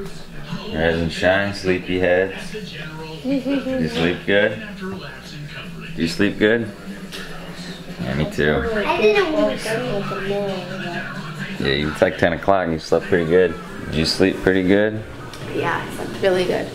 Rise and shine, sleepyhead. you sleep good? Do you sleep good? Yeah, me too. I didn't want to sleep. Yeah, it's like 10 o'clock and you slept pretty good. Did you sleep pretty good? Yeah, I slept really good.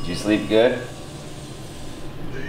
Did you sleep good?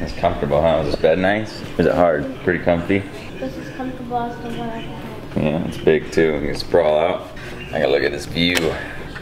It's comfortable, huh? Was this bed nice? Is it hard? Pretty comfy? This is comfortable as the one I had. Yeah, it's big too. You can sprawl out. I gotta look at this view.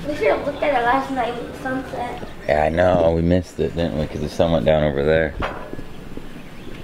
We should have looked at it last night with the sunset. Yeah, I know. We missed it, didn't we? Because the sun went down over there.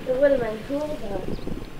It would have been cool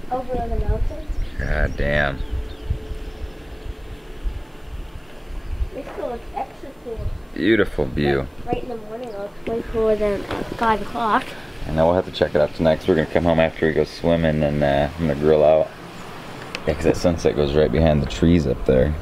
though. Over the mountains. God damn. This still looks extra cool. Beautiful view. Right in the morning, it looks way cooler than 5 o'clock. And then we'll have to check it out tonight 'cause we're gonna come home after we go swimming and uh, I'm gonna grill out. Yeah, 'cause that sunset goes right behind the trees up there.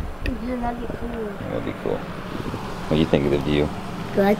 Yeah, that'd be cool. That'll be cool. What do you think of the view? Good.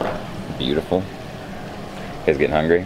Beautiful. You guys getting hungry?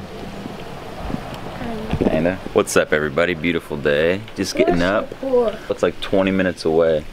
Um, Kinda. What's up, everybody? Beautiful day. Just getting up. Cool. It's like 20 minutes away.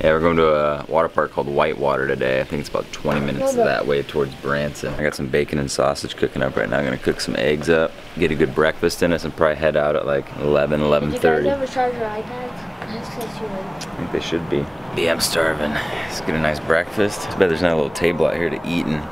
Yeah, we're going to a water park called Whitewater today. I think it's about 20 minutes that way towards Branson. I got some bacon and sausage cooking up right now. I'm gonna cook some eggs up, get a good breakfast in us, and probably head out at like 11, Did you guys 11.30. ever charge your iPads? I think they should be. Yeah, I'm starving. Let's get a nice breakfast. Too bad there's not a little table out here to eat and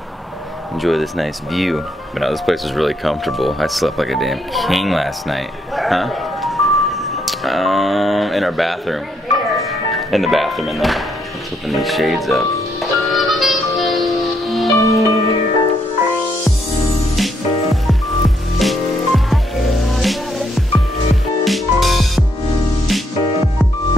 enjoy this nice view. But no, this place was really comfortable. I slept like a damn king last night. Huh? Um, in our bathroom. In the bathroom in there. Let's open these shades up.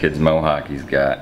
Kid's mohawk he's got.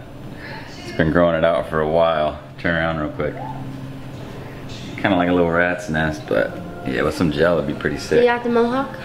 He's been growing it out for a while. Turn around real quick. Kind of like a little rat's nest, but yeah, with some gel it'd be pretty sick. You got the mohawk?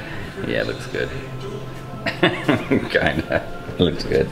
Yeah, it looks good. Kinda. looks good.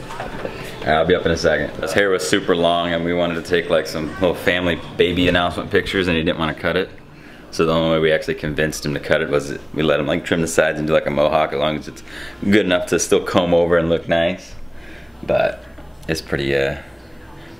I'll be up in a second. His hair was super long and we wanted to take like some little family baby announcement pictures and he didn't want to cut it. So the only way we actually convinced him to cut it was we let him like trim the sides and do like a mohawk as long as it's good enough to still comb over and look nice. But it's pretty uh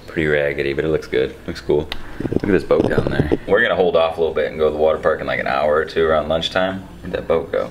pretty raggedy, but it looks good. Looks cool. Look at this boat down there. We're gonna hold off a little bit and go to the water park in like an hour or two around lunchtime. Where'd that boat go?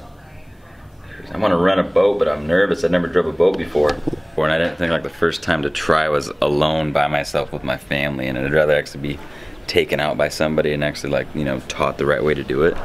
I want to run a boat, but I'm nervous. I never drove a boat before. And I didn't think like the first time to try was alone by myself with my family, and I'd rather actually be taken out by somebody and actually like you know taught the right way to do it.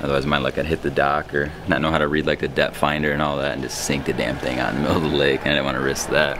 Otherwise, I might like I'd hit the dock or not know how to read like the depth finder and all that, and just sink the damn thing out in the middle of the lake. And I didn't want to risk that.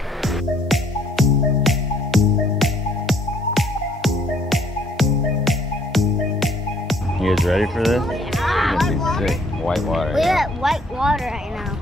You guys ready for this? It's gonna be sick. White water. We're at white water right now.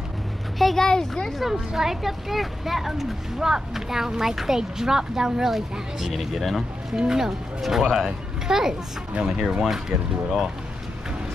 Hey guys, there's some slides up there that um drop down, like they drop down really fast. You gonna get in them? No, Why? cause You only hear once, you gotta do it all.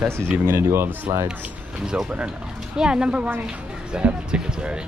Tessie's even gonna do all the slides. He's open or no? yeah, number one. I have the tickets already.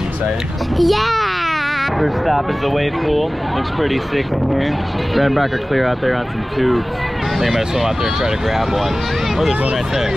You excited? Yeah. First stop is the wave pool. Looks pretty sick in here. Red Rock are clear out there on some tubes. I think I'm gonna swim out there and try to grab one. Oh, there's one right there.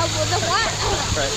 Oh, well, the what? Right in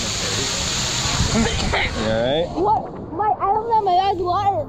the face. You alright? What? My, I don't know. My eyes water.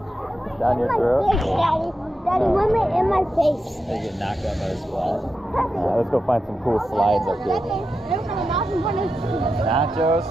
Down your throat? Face, Daddy. Daddy, one minute in my face. They get knocked out by the splash. Yeah, let's go find some cool slides up here. Nachos?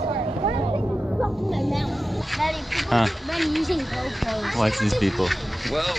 Daddy, people Huh. been using GoPros. Watch these people. Whoa.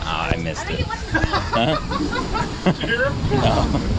Oh, I missed it. Huh? Did you hear him?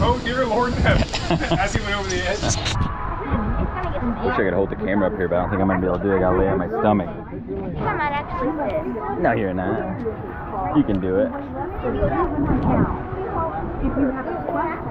Oh, dear Lord, as he went over the edge. I wish I could hold the camera up here, but I don't think I'm gonna be able to do it. I gotta lay on my stomach. I might actually. No, you're not. You can do it.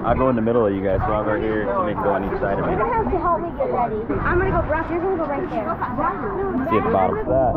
I'll go in the middle of you guys, so I'll go here they can go on each side of me. You're gonna have to help me get ready. I'm gonna go brush. You're gonna go right there. See at the bottom of that.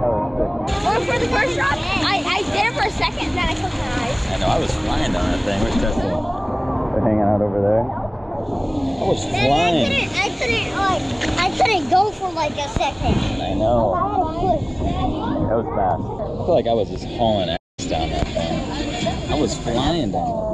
Oh, Well, for the first shot, I, I did it for a second, and then I closed my eyes. I know, I was flying down that thing. Where's Tessie? They're hanging out over there. I was And I flying. couldn't, I couldn't, like, I couldn't go for like a second. I know. I had to push. That was fast. I feel like I was just hauling ass down that thing. I was flying down.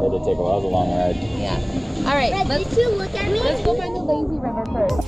It did take a while. It was a long ride. Yeah. All right, Red, let's did you look at me? let's go find the lazy river first.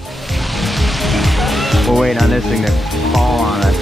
We're waiting on this thing to fall on us.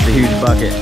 It's a huge bucket.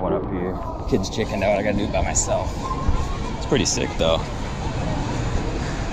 One up here. Kids chickened out, I gotta do it by myself. It's pretty sick though.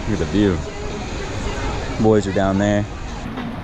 Look at the view. Boys are down there.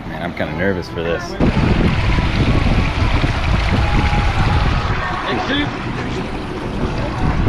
Man, I'm kind of nervous for this.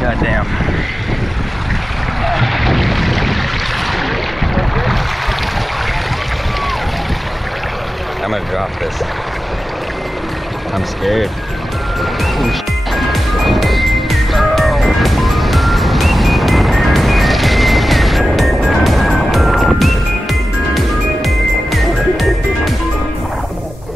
God damn. I'm gonna drop this. I'm scared.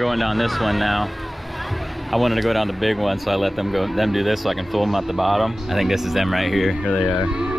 Going down this one now. I wanted to go down the big one, so I let them go them do this so I can film them at the bottom. I think this is them right here. Here they are.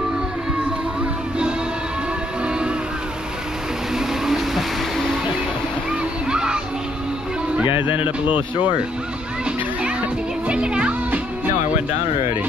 You guys ended up a little short. Did you take it out? No, I went down already.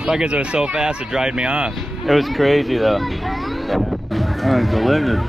Because it was so fast, it dried me off. It was crazy though. Oh, it's delicious.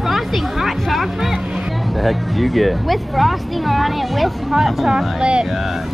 Frosting hot chocolate What the heck did you get? with frosting on it with hot Oh my chocolate. god.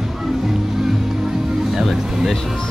That looks delicious.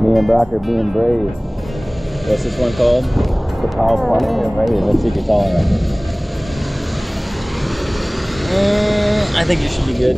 Me and Brock are being brave. What's this one called? The Power Planet? Yeah, oh. right here. Let's see if you're tall enough. Mm, I think you should be good.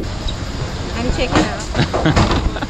I'm checking out.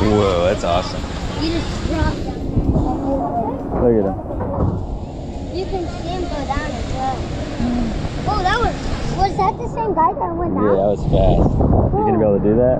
Whoa, that's awesome. You just drop them. Look at him. You can see him go down as well. Oh, that was was that the same guy that went down? Yeah, down? that was fast. You gonna be able to do that?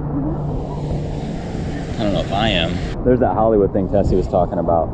I don't know if I am. There's that Hollywood thing Tessie was talking about.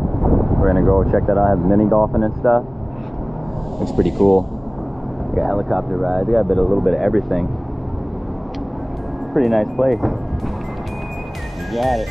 We're gonna go check that out. Have mini golfing and stuff. Looks pretty cool. We got helicopter rides. We got a bit, a little bit of everything. Pretty nice place. You got it.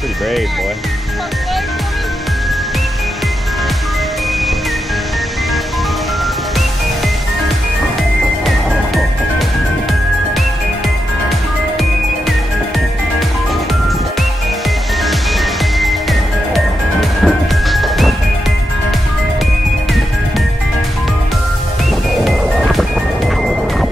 Pretty brave, boy.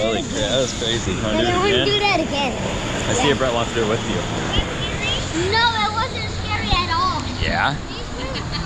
Holy again. crap, that was crazy. You wanna do I want it to do that again. I see if Brett wants to do it with you. No, it wasn't scary at all. Yeah?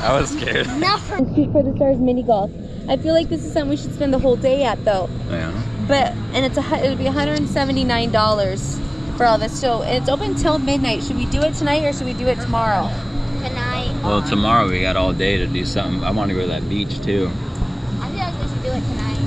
I was scared. Not for Shoot for the Stars mini golf. I feel like this is something we should spend the whole day at though. Yeah. But and it's a it would be 179 dollars for all this. So it's open till midnight. Should we do it tonight or should we do it tomorrow? tonight. Well, tomorrow we got all day to do something. I want to go to that beach too. I feel like we should do it tonight.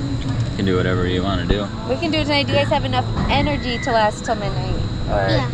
You can do whatever you want to do. We can do it tonight. Do you guys have enough energy to last till midnight? Yeah.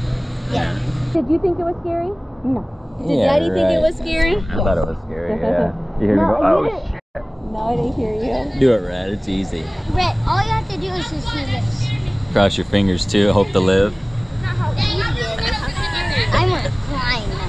Yeah. Did you think it was scary? No. Did Yeah, Daddy think it was scary? I thought it was scary. Yeah. You hear me go? Oh, you shit. No, I didn't hear you. Do it, Red. It's easy. Red, all you have to do is just do this. Cross your fingers too. Hope to live. Not how easy it is. How scary. I'm like crying now.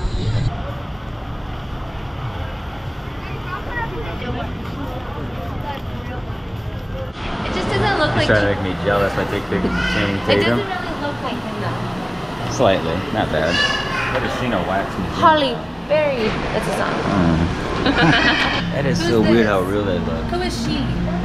It just doesn't look like. Trying to make me jealous. I take pictures of Channing It Tatum. doesn't really look like him though. Slightly, not bad. I've Never seen a wax machine. Halle Berry. That's a song. Mm. that is Who's so weird how real they look. Who is she?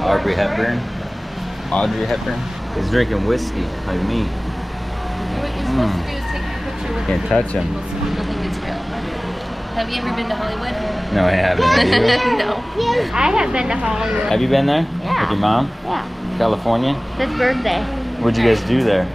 Aubrey Hepburn. Audrey Hepburn. He's drinking whiskey like me. What you're supposed to do is take a picture with Can't touch him. people so people think it's real. Have you ever been to Hollywood? No, I haven't. Have you? no. I have been to Hollywood. Have you been there? Yeah. With your mom? Yeah. California? This birthday. What'd you guys do there?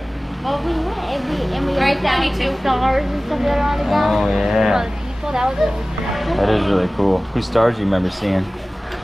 Well, we went and we, and we Right, went down to stars and stuff that are on the Oh, ground. yeah. People, that was really cool. That is really cool. Whose stars do you remember seeing?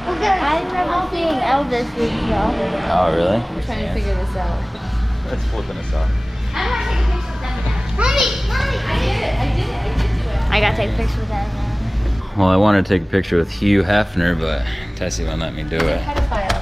I remember seeing Elvis as well. Oh, really? I'm trying to figure this out. That's flipping us off. I want to take a picture with them again. Mommy, mommy, I did it. I did it. I did do it. I got to take a picture with them again. Well, I wanted to take a picture with Hugh Hefner, but Tessie won't let me do it. Pedophile.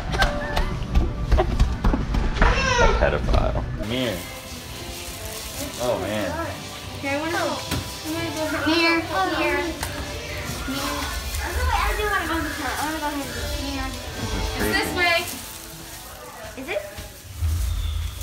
A pedophile. Mirror. Oh, man. Here, I want to go. I want go. Here, here. I do want to go to the I want to go here. This is It's creepy. this way, Is it?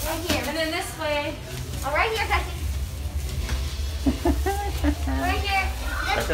Right here. and then this way. Oh, right here, Becky. right here.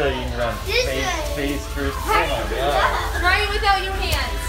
I feel you can run This face, way. face first. Oh, my God. Try it without your hands.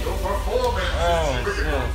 Your performance Oh, is shit. reward.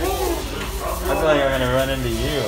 I feel like I'm gonna run into you.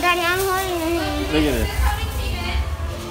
Daddy, I'm holding your hand. Look at this.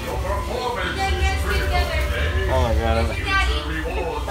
Your performance Then let's get together. Oh my god. I'm... Daddy, reward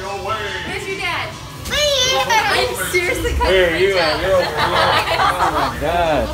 your where's your dad? Wait. I'm seriously coming Here, you are. You're over. Oh my god.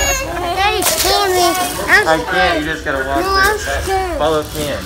Daddy, me. I'm I can't. You just gotta walk No, I'm scared. Follow Ken.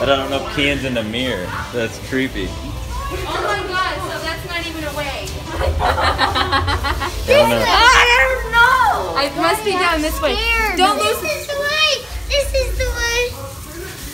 I don't know if Ken's in the mirror. That's creepy. Oh my god, so that's not even a way. I don't know. I don't know. I must be down this way. Don't lose. This is the way. This is the way.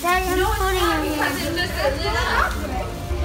Daddy, I'm No, it's holding not your because hand. it's just a little.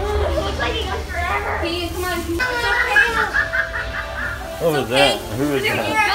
It looks like it goes forever. Can come on? It's What was that? Who was that?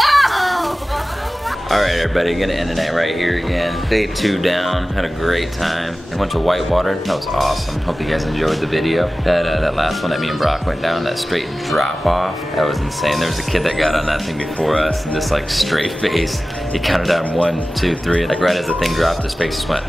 All right, everybody, gonna end the night right here again. Day two down, had a great time. I went to Whitewater, that was awesome. Hope you guys enjoyed the video. That uh, that last one that me and Brock went down, that straight drop off, that was insane. There was a kid that got on that thing before us and just like straight face. He counted down one, two, three. Like right as the thing dropped, his face just went.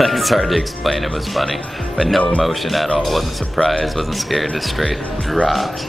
like it's hard to explain. It was funny, but no emotion at all. wasn't surprised, wasn't scared. Just straight dropped.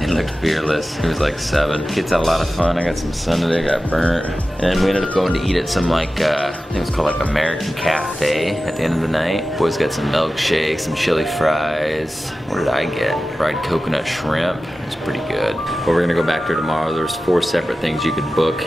He looked fearless. He was like seven. Kids had a lot of fun. I got some sundae, got burnt. And we ended up going to eat at some like, uh, I think it was called like American Cafe at the end of the night. Boys got some milkshakes, some chili fries. What did I get? Fried coconut shrimp. It was pretty good. But we're gonna go back there tomorrow. There's four separate things you could book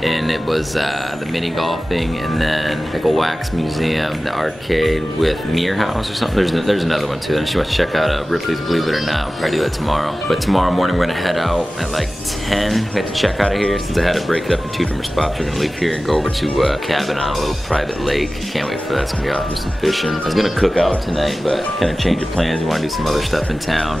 and it was uh, the mini golfing and then like a wax museum, the arcade with Mirror House or something. There's there's another one too. And she wants to check out uh, Ripley's Believe It or Not. We'll probably do that tomorrow. But tomorrow morning we're gonna head out at like 10. We have to check out of here since I had to break it up in two different spots. We're gonna leave here and go over to a cabin on a little private lake. Can't wait for that. It's gonna be awesome. Do some fishing. I was gonna cook out tonight, but kind of change of plans. We want to do some other stuff in town.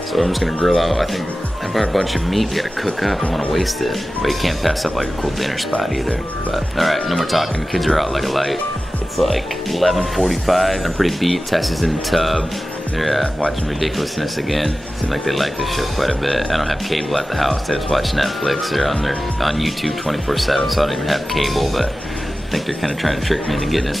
So I'm just gonna grill out. I think I brought a bunch of meat we gotta cook up. I don't wanna waste it. But you can't pass up like a cool dinner spot either. But all right, no more talking. The kids are out like a light. It's like 11:45. I'm pretty beat. Tess is in the tub. They're uh, watching Ridiculousness again. Seems like they like this show quite a bit. I don't have cable at the house. They just watch Netflix. They're on their on YouTube 24/7, so I don't even have cable. But I think they're kind of trying to trick me into getting us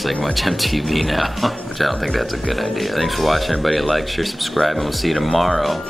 so I can watch MTV now, which I don't think that's a good idea. Thanks for watching, everybody. Like, share, subscribe, and we'll see you tomorrow,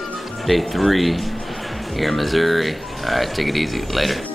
day three, here in Missouri. All right, take it easy. Later.